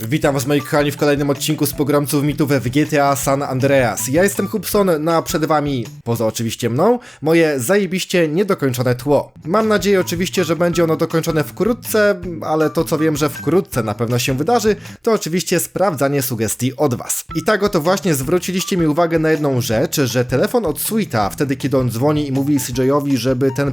Witam was moi kochani w kolejnym odcinku z pogromców mitów w GTA San Andreas. Ja jestem Hubson, no a przed wami, poza oczywiście mną, moje zajebiście niedokończone tło. Mam nadzieję oczywiście, że będzie ono dokończone wkrótce, ale to co wiem, że wkrótce na pewno się wydarzy, to oczywiście sprawdzanie sugestii od was. I tak oto właśnie zwróciliście mi uwagę na jedną rzecz, że telefon od Sweeta, wtedy kiedy on dzwoni i mówi CJ-owi, żeby ten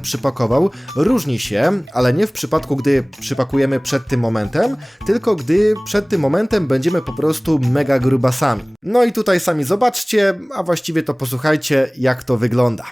przypakował, różni się, ale nie w przypadku, gdy przypakujemy przed tym momentem, tylko gdy przed tym momentem będziemy po prostu mega grubasami. No i tutaj sami zobaczcie, a właściwie to posłuchajcie, jak to wygląda.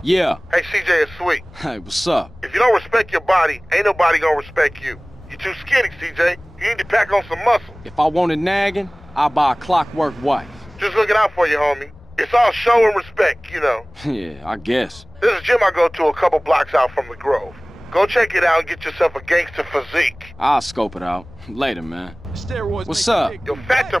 Yeah. Hey, CJ, it's Sweet. Hey, what's up? If you don't respect your body, ain't nobody gonna respect you. You're too skinny, CJ. You need to pack on some muscle. If I wanted nagging, I'll buy a clockwork wife. Just looking out for you, homie. It's all show and respect, you know. yeah, I guess. There's a gym I go to a couple blocks out from the Grove. Go check it out and get yourself a gangster physique. I'll scope it out. Later, man. What's up? Your fat to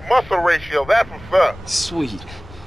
muscle ratio, that's what's up. Sweet.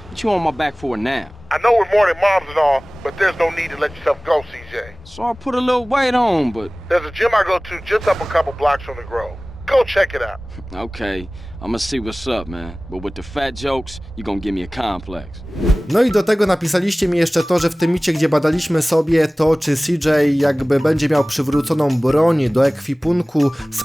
What you on my back for now? I know we're more than moms and all, but there's no need to let yourself go, CJ. So I put a little weight on, but There's a gym I go to just up a couple blocks from the Grove. Go check it out. okay. I'ma see what's up, man. But with the fat jokes, you gonna give me a complex. No i do tego napisaliście mi jeszcze to, że w tym micie, gdzie badaliśmy sobie to, czy CJ jakby będzie miał przywróconą broń do ekwipunku, z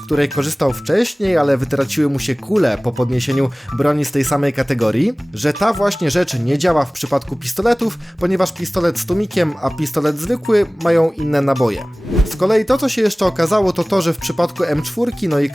której korzystał wcześniej, ale wytraciły mu się kule po podniesieniu broni z tej samej kategorii, że ta właśnie rzecz nie działa w przypadku pistoletów, ponieważ pistolet z tumikiem, a pistolet zwykły mają inne naboje. Z kolei to, co się jeszcze okazało, to to, że w przypadku M4, no i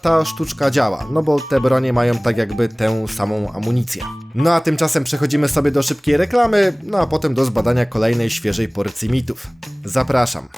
Ta sztuczka działa, no bo te bronie mają tak jakby tę samą amunicję. No a tymczasem przechodzimy sobie do szybkiej reklamy, no a potem do zbadania kolejnej świeżej porcji mitów. Zapraszam.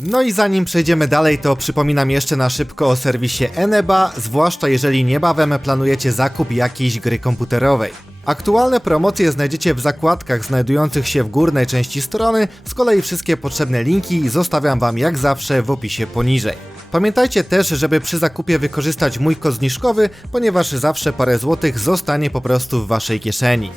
No i zanim przejdziemy dalej, to przypominam jeszcze na szybko o serwisie Eneba, zwłaszcza jeżeli niebawem planujecie zakup jakiejś gry komputerowej. Aktualne promocje znajdziecie w zakładkach znajdujących się w górnej części strony, z kolei wszystkie potrzebne linki zostawiam Wam jak zawsze w opisie poniżej. Pamiętajcie też, żeby przy zakupie wykorzystać mój kod zniżkowy, ponieważ zawsze parę złotych zostanie po prostu w Waszej kieszeni.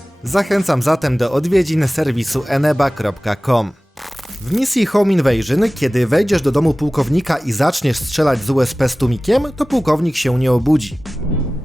Zachęcam zatem do odwiedzin serwisu eneba.com. W misji Home Invasion, kiedy wejdziesz do domu pułkownika i zaczniesz strzelać z USP z tumikiem, to pułkownik się nie obudzi.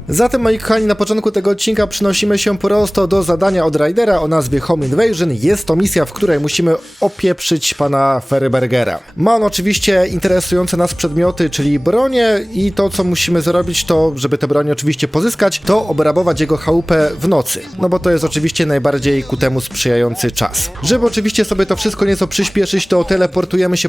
Zatem, moi kochani, na początku tego odcinka przynosimy się prosto do zadania od Raidera o nazwie Home Invasion. Jest to misja, w której musimy opieprzyć pana Ferbergera. Ma on oczywiście interesujące nas przedmioty, czyli bronie i to, co musimy zrobić, to, żeby te bronie oczywiście pozyskać, to obrabować jego chałupę w nocy. No bo to jest oczywiście najbardziej ku temu sprzyjający czas. Żeby oczywiście sobie to wszystko nieco przyspieszyć, to teleportujemy się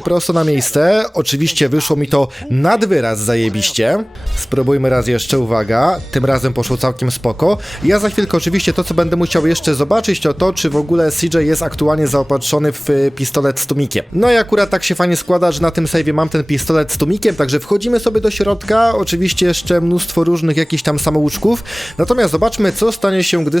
prosto na miejsce. Oczywiście wyszło mi to nad wyraz zajebiście. Spróbujmy raz jeszcze, uwaga. Tym razem poszło całkiem spoko. Ja za chwilkę oczywiście to, co będę musiał jeszcze zobaczyć, to to, czy w ogóle CJ jest aktualnie zaopatrzony w y, pistolet z tumikiem. No i akurat tak się fajnie składa, że na tym save'ie mam ten pistolet z tumikiem, także wchodzimy sobie do środka. Oczywiście jeszcze mnóstwo różnych jakichś tam samouczków. Natomiast zobaczmy, co stanie się, gdy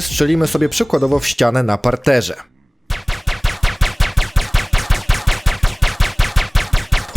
strzelimy sobie przykładowo w ścianę na parterze.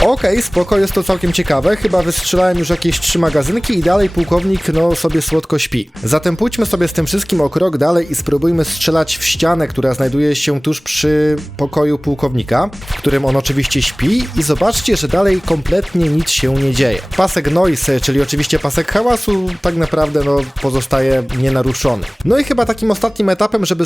Okej, spoko, jest to całkiem ciekawe. Chyba wystrzelałem już jakieś trzy magazynki i dalej pułkownik no sobie słodko śpi. Zatem pójdźmy sobie z tym wszystkim o krok dalej i spróbujmy strzelać w ścianę, która znajduje się tuż przy pokoju pułkownika, w którym on oczywiście śpi i zobaczcie, że dalej kompletnie nic się nie dzieje. Pasek noise, czyli oczywiście pasek hałasu, tak naprawdę no pozostaje nienaruszony. No i chyba takim ostatnim etapem, żeby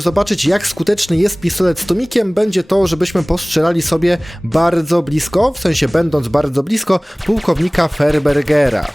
zobaczyć jak skuteczny jest pistolet z tumikiem, będzie to, żebyśmy postrzelali sobie bardzo blisko, w sensie będąc bardzo blisko pułkownika Ferbergera.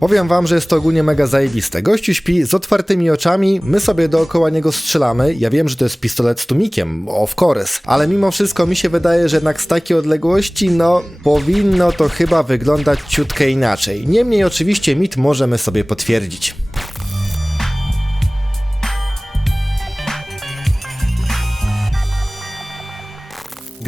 Powiem wam, że jest to ogólnie mega zajebiste. Gościu śpi z otwartymi oczami, my sobie dookoła niego strzelamy. Ja wiem, że to jest pistolet z tumikiem, of course, ale mimo wszystko mi się wydaje, że jednak z takiej odległości, no, powinno to chyba wyglądać ciutkę inaczej. Niemniej oczywiście mit możemy sobie potwierdzić.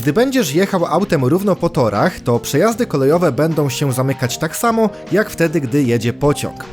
Gdy będziesz jechał autem równo po torach, to przejazdy kolejowe będą się zamykać tak samo, jak wtedy, gdy jedzie pociąg.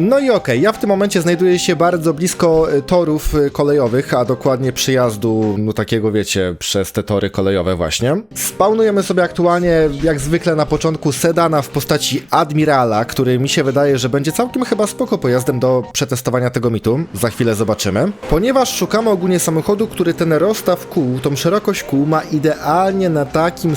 No i okej, ja w tym momencie znajduję się bardzo blisko y, torów y, kolejowych, a dokładnie przyjazdu, no takiego wiecie, przez te tory kolejowe właśnie. Spawnujemy sobie aktualnie, jak zwykle na początku, sedana w postaci Admirala, który mi się wydaje, że będzie całkiem chyba spoko pojazdem do przetestowania tego mitu. Za chwilę zobaczymy. Ponieważ szukamy ogólnie samochodu, który ten rozstaw kół, tą szerokość kół ma idealnie na takim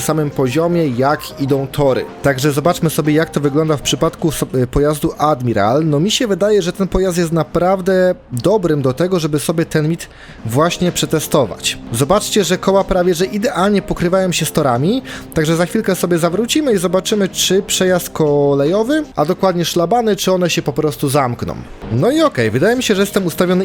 samym poziomie, jak idą tory. Także zobaczmy sobie, jak to wygląda w przypadku y, pojazdu Admiral. No mi się wydaje, że ten pojazd jest naprawdę dobrym do tego, żeby sobie ten mit właśnie przetestować. Zobaczcie, że koła prawie, że idealnie pokrywają się z torami, także za chwilkę sobie zawrócimy i zobaczymy, czy przejazd kolejowy, a dokładnie szlabany, czy one się po prostu zamkną. No i okej, wydaje mi się, że jestem ustawiony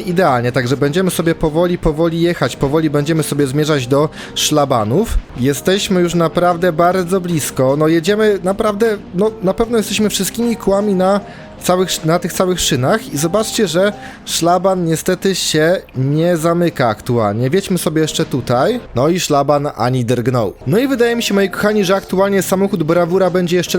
idealnie, także będziemy sobie powoli, powoli jechać, powoli będziemy sobie zmierzać do szlabanów. Jesteśmy już naprawdę bardzo blisko, no jedziemy naprawdę, no na pewno jesteśmy wszystkimi kłami na całych, na tych całych szynach i zobaczcie, że szlaban niestety się nie zamyka aktualnie. Wiedźmy sobie jeszcze tutaj. No i szlaban ani drgnął. No i wydaje mi się, moi kochani, że aktualnie samochód Bravura będzie jeszcze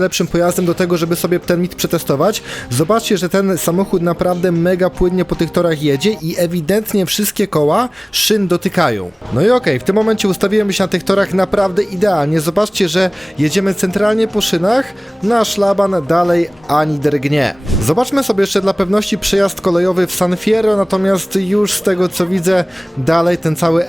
lepszym pojazdem do tego, żeby sobie ten mit przetestować. Zobaczcie, że ten samochód naprawdę mega płynnie po tych torach jedzie i ewidentnie wszystkie koła szyn dotykają. No i okej, w tym momencie ustawiłem się na tych torach naprawdę idealnie. Zobaczcie, że jedziemy centralnie po szynach, na szlaban dalej ani drgnie. Zobaczmy sobie jeszcze dla pewności przejazd kolejowy w San Fierro, natomiast już z tego co widzę, dalej ten cały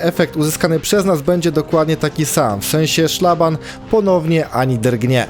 efekt uzyskany przez nas będzie dokładnie taki sam. W sensie szlaban ponownie ani drgnie.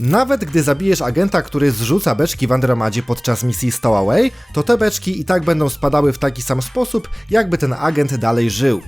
Nawet gdy zabijesz agenta, który zrzuca beczki w Andromadzie podczas misji Stowaway, to te beczki i tak będą spadały w taki sam sposób, jakby ten agent dalej żył.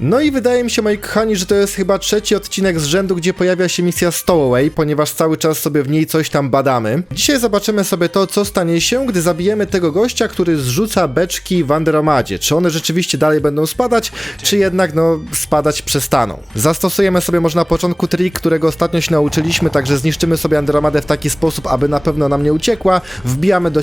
No i wydaje mi się, moi kochani, że to jest chyba trzeci odcinek z rzędu, gdzie pojawia się misja Stowaway, ponieważ cały czas sobie w niej coś tam badamy. Dzisiaj zobaczymy sobie to, co stanie się, gdy zabijemy tego gościa, który zrzuca beczki w Andromadzie. Czy one rzeczywiście dalej będą spadać, czy jednak, no, spadać przestaną. Zastosujemy sobie może na początku trik, którego ostatnio się nauczyliśmy, także zniszczymy sobie Andromadę w taki sposób, aby na pewno nam nie uciekła, wbijamy do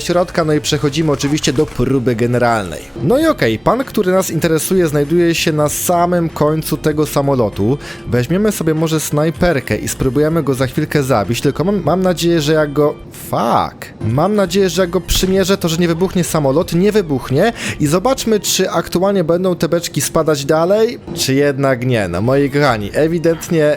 środka, no i przechodzimy oczywiście do próby generalnej. No i okej, pan, który nas interesuje, znajduje się na samym końcu tego samolotu. Weźmiemy sobie może snajperkę i spróbujemy go za chwilkę zabić, tylko mam, mam nadzieję, że jak go... Fuck! Mam nadzieję, że jak go przymierzę, to że nie wybuchnie samolot, nie wybuchnie i zobaczmy, czy aktualnie będą te beczki spadać dalej, czy jednak nie. No moi kochani, ewidentnie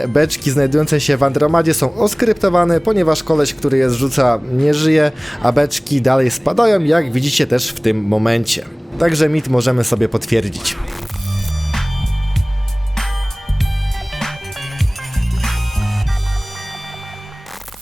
beczki znajdujące się w Andromadzie są oskryptowane, ponieważ koleś, który je zrzuca, nie żyje, a beczki dalej spadają, jak widzicie też w tym momencie. Także mit możemy sobie potwierdzić.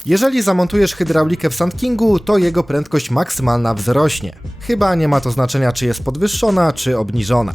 Jeżeli zamontujesz hydraulikę w Sand Kingu, to jego prędkość maksymalna wzrośnie. Chyba nie ma to znaczenia, czy jest podwyższona, czy obniżona.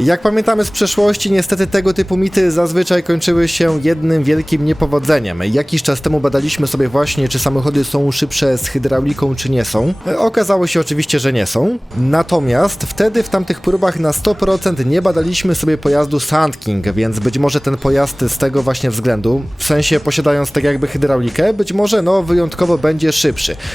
Jak pamiętamy z przeszłości, niestety tego typu mity zazwyczaj kończyły się jednym wielkim niepowodzeniem. Jakiś czas temu badaliśmy sobie właśnie, czy samochody są szybsze z hydrauliką, czy nie są. Okazało się oczywiście, że nie są. Natomiast wtedy w tamtych próbach na 100% nie badaliśmy sobie pojazdu Sand King, więc być może ten pojazd z tego właśnie względu, w sensie posiadając tak jakby hydraulikę, być może no wyjątkowo będzie szybszy.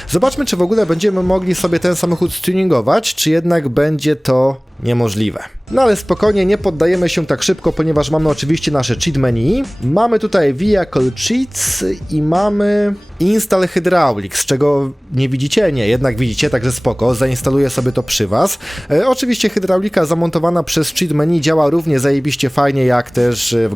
Zobaczmy, czy w ogóle będziemy mogli sobie ten samochód tuningować, czy jednak będzie to niemożliwe. No ale spokojnie, nie poddajemy się tak szybko, ponieważ mamy oczywiście nasze cheat menu. Mamy tutaj Vehicle Cheats i mamy Install Hydraulics, czego nie widzicie? Nie, jednak widzicie, także spoko, zainstaluję sobie to przy Was. E, oczywiście hydraulika zamontowana przez cheat menu działa równie zajebiście fajnie, jak też e, w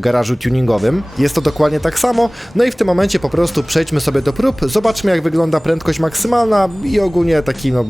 garażu tuningowym. Jest to dokładnie tak samo, no i w tym momencie po prostu przejdźmy sobie do prób, zobaczmy jak wygląda prędkość maksymalna i ogólnie taki, no,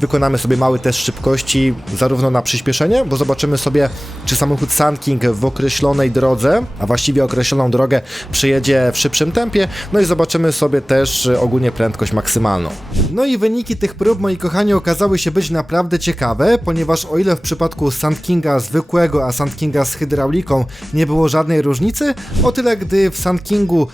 wykonamy sobie mały test szybkości, zarówno na przyspieszenie, bo zobaczymy sobie, czy samochód Sand King w określonej drodze, a właściwie określoną drogę przejedzie w szybszym tempie, no i zobaczymy sobie też e, ogólnie prędkość maksymalną. No i wyniki tych prób, moi kochani, okazały się być naprawdę ciekawe, ponieważ o ile w przypadku Sand Kinga zwykłego, a Sand Kinga z hydrauliką nie było żadnej różnicy, o tyle gdy w Sand Kingu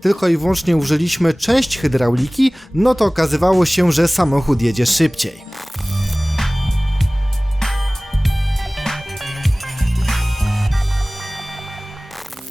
tylko i wyłącznie użyliśmy część hydrauliki, no to okazywało się, że samochód jedzie szybciej.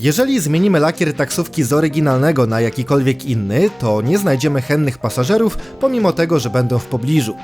Jeżeli zmienimy lakier taksówki z oryginalnego na jakikolwiek inny, to nie znajdziemy chętnych pasażerów, pomimo tego, że będą w pobliżu.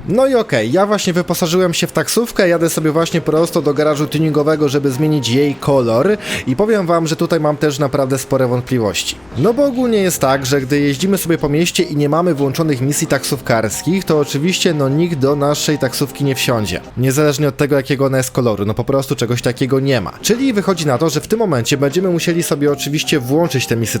No i okej, ja właśnie wyposażyłem się w taksówkę, jadę sobie właśnie prosto do garażu tuningowego, żeby zmienić jej kolor i powiem wam, że tutaj mam też naprawdę spore wątpliwości. No bo ogólnie jest tak, że gdy jeździmy sobie po mieście i nie mamy włączonych misji taksówkarskich, to oczywiście no nikt do naszej taksówki nie wsiądzie. Niezależnie od tego jakiego ona jest koloru, no po prostu czegoś takiego nie ma. Czyli wychodzi na to, że w tym momencie będziemy musieli sobie oczywiście włączyć te misje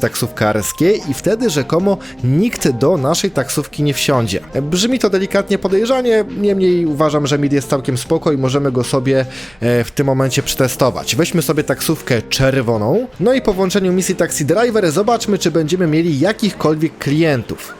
taksówkarskie i wtedy rzekomo nikt do naszej taksówki nie wsiądzie. Brzmi to delikatnie podejrzanie, niemniej uważam, że mid jest całkiem spoko i możemy go sobie e, w tym momencie przetestować. Weźmy sobie taksówkę czerwoną, no i po włączeniu misji Taxi Driver zobaczmy, czy będziemy mieli jakichkolwiek klientów.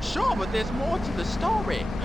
Sure, but there's more to the story.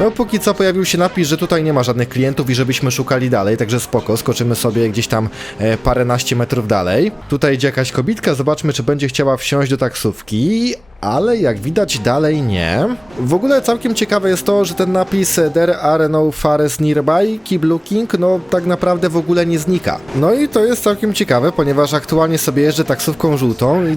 No póki co pojawił się napis, że tutaj nie ma żadnych klientów i żebyśmy szukali dalej, także spoko, skoczymy sobie gdzieś tam e, paręnaście metrów dalej. Tutaj idzie jakaś kobitka, zobaczmy czy będzie chciała wsiąść do taksówki, ale jak widać dalej nie. W ogóle całkiem ciekawe jest to, że ten napis e, There are no fares nearby, keep looking, no tak naprawdę w ogóle nie znika. No i to jest całkiem ciekawe, ponieważ aktualnie sobie jeżdżę taksówką żółtą i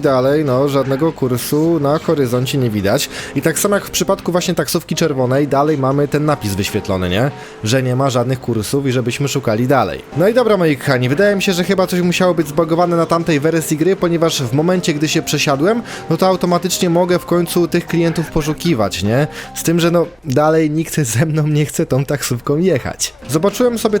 dalej no żadnego kursu na horyzoncie nie widać. I tak samo jak w przypadku właśnie taksówki czerwonej, dalej mamy ten napis wyświetlony, nie? Że nie ma żadnych kursów i żebyśmy szukali dalej. No i dobra moi kochani, wydaje mi się, że chyba coś musiało być zbagowane na tamtej wersji gry, ponieważ w momencie, gdy się przesiadłem, no to automatycznie mogę w końcu tych klientów poszukiwać, nie? Z tym, że no dalej nikt ze mną nie chce tą taksówką jechać. Zobaczyłem sobie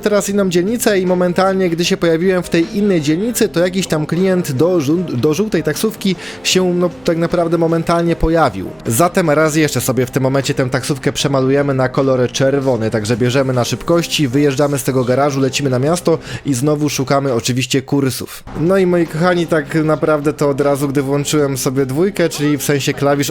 teraz inną dzielnicę i momentalnie, gdy się pojawiłem w tej innej dzielnicy, to jakiś tam klient do, do żółtej taksówki się no tak naprawdę momentalnie pojawił. Zatem raz jeszcze sobie w tym momencie tę taksówkę przemalujemy na kolor czerwony, także bierzemy na szybkości, wyjeżdżamy z tego garażu, lecimy na miasto i znowu szukamy oczywiście kursów. No i moi kochani, tak naprawdę to od razu, gdy włączyłem sobie dwójkę, czyli w sensie klawisz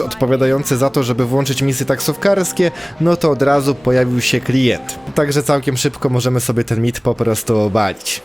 odpowiadający za to, żeby włączyć misje taksówkarskie, no to od razu pojawił się klient. Także całkiem szybko możemy sobie ten mit po prostu obalić.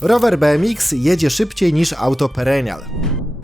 Rower BMX jedzie szybciej niż auto Perennial.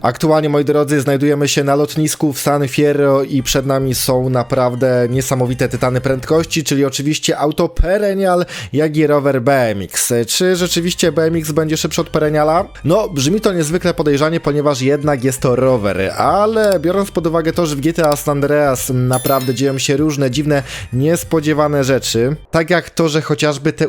Aktualnie, moi drodzy, znajdujemy się na lotnisku w San Fierro i przed nami są naprawdę niesamowite tytany prędkości, czyli oczywiście auto Perennial, jak i rower BMX. Czy rzeczywiście BMX będzie szybszy od Perenniala? No, brzmi to niezwykle podejrzanie, ponieważ jednak jest to rower, ale biorąc pod uwagę to, że w GTA San Andreas naprawdę dzieją się różne dziwne, niespodziewane rzeczy, tak jak to, że chociażby te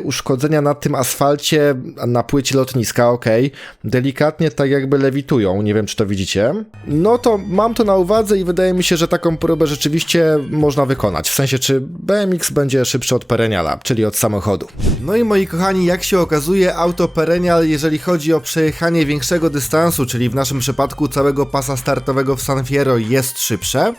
uszkodzenia na tym asfalcie, na płycie lotniska, okej, delikatnie tak jakby lewitują, nie wiem czy to widzicie, no to mam to na uwadze i wydaje mi się, że taką próbę rzeczywiście można wykonać. W sensie, czy BMX będzie szybszy od Perenniala, czyli od samochodu. No i moi kochani, jak się okazuje, auto Perennial, jeżeli chodzi o przejechanie większego dystansu, czyli w naszym przypadku całego pasa startowego w San Fierro jest szybsze,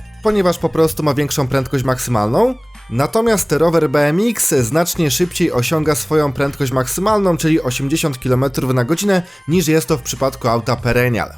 ponieważ po prostu ma większą prędkość maksymalną, Natomiast rower BMX znacznie szybciej osiąga swoją prędkość maksymalną, czyli 80 km na godzinę, niż jest to w przypadku auta Perennial.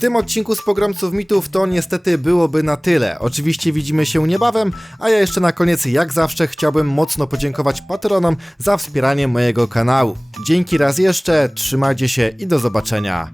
Tym odcinku z Pogromców Mitów to niestety byłoby na tyle. Oczywiście widzimy się niebawem, a ja jeszcze na koniec, jak zawsze, chciałbym mocno podziękować patronom za wspieranie mojego kanału. Dzięki raz jeszcze, trzymajcie się i do zobaczenia.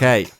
Hej!